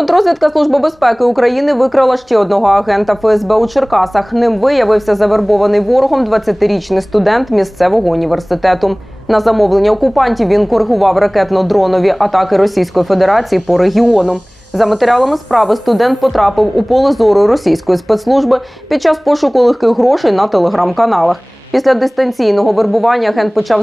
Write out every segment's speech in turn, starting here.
Контрозвідка Служби безпеки України викрала ще одного агента ФСБ у Черкасах. Ним виявився завербований ворогом 20-річний студент місцевого університету. На замовлення окупантів він коригував ракетно-дронові атаки Російської Федерації по регіону. За матеріалами справи студент потрапив у поле зору російської спецслужби під час пошуку легких грошей на телеграм-каналах. Після дистанційного вербування агент почав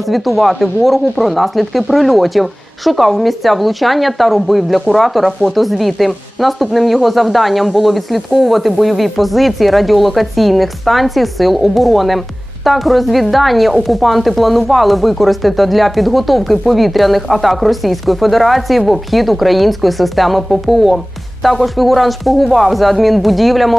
звітувати ворогу про наслідки прильотів, шукав місця влучання та робив для куратора фотозвіти. Наступним його завданням було відслідковувати бойові позиції радіолокаційних станцій сил оборони. Так, розвіддані окупанти планували використати для підготовки повітряних атак Російської Федерації в обхід української системи ППО. Також фігурант шпигував за адмінбудівлями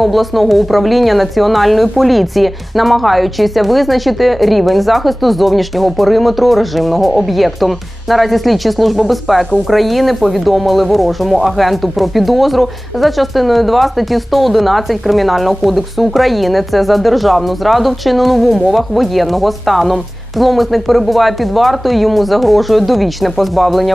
обласного управління національної поліції, намагаючися визначити рівень захисту зовнішнього периметру режимного об'єкту. Наразі слідчі служби безпеки України повідомили ворожому агенту про підозру за частиною 2 статті 111 кримінального кодексу України. Це за державну зраду вчинену в умовах воєнного стану. Зловмисник перебуває під вартою. Йому загрожує довічне позбавлення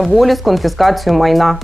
волі з конфіскацією майна.